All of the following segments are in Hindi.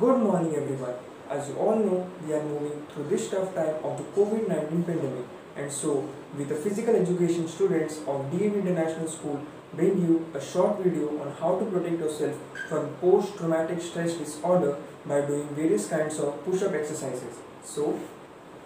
Good morning everyone. As you all know, we are moving through this tough time of the COVID-19 pandemic and so with the physical education students of DM International School bring you a short video on how to protect yourself from post-traumatic stress disorder by doing various kinds of push-up exercises. So,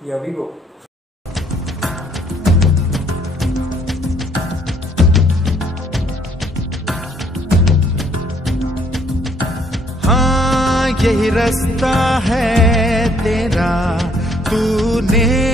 here we go. यही रास्ता है तेरा। तूने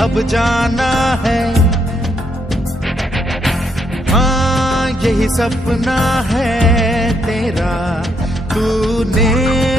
अब जाना है। हाँ यही सपना है तेरा। तूने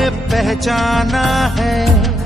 पहचाना है।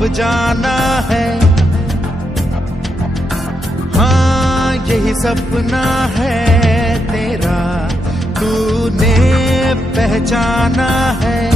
अब जाना है। हाँ यही सपना है तेरा। तूने पहचाना है।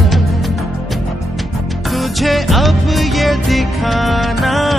तुझे अब ये दिखाना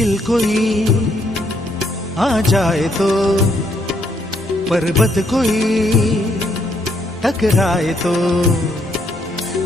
मुश्किल कोई आ जाए तो पर्वत कोई टकराए तो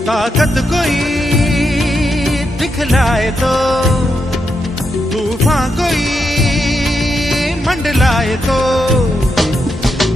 ताकत कोई दिखलाए तो तूफ़ान कोई मंडलाए तो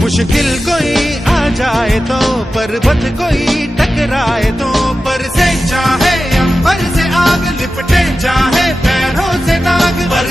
मुश्किल कोई आ जाए तो पर्वत कोई टकराए तो पर से चाहे अंबर से आग लिपटे चाहे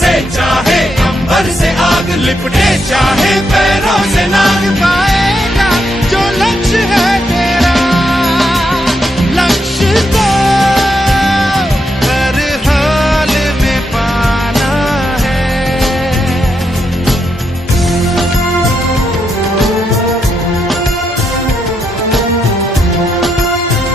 से चाहे अंबर से आग लिपटे चाहे पैरों से नाग पाएगा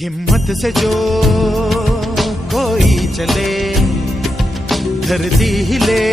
हिम्मत से जो कोई चले, धरती हिले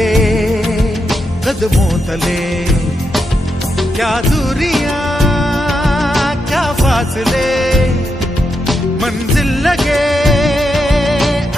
कदमों तले। क्या दूरिया, क्या फासले, मंजिल लगे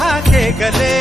आके गले।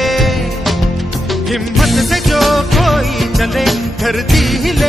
हिम्मत से जो कोई चले, धरती हिले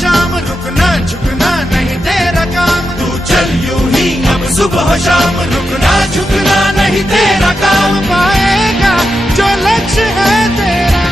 शाम, रुकना, झुकना नहीं तेरा काम। तू चल यू ही अब सुबह शाम, रुकना, झुकना नहीं तेरा काम। पाएगा जो लक्ष्य है तेरा,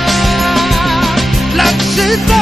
लक्ष्य तो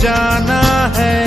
जाना है।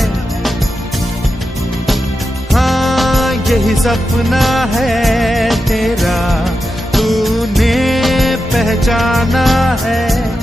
हाँ यही सपना है तेरा। तूने पहचाना है।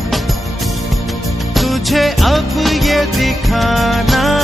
तुझे अब ये दिखाना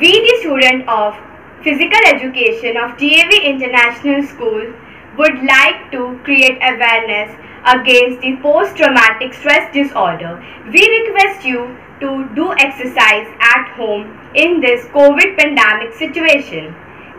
We, the student of Physical Education of DAV International School, would like to create awareness against the post-traumatic stress disorder. We request you to do exercise at home in this COVID pandemic situation.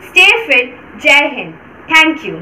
Stay fit. Jai Hind. Thank you.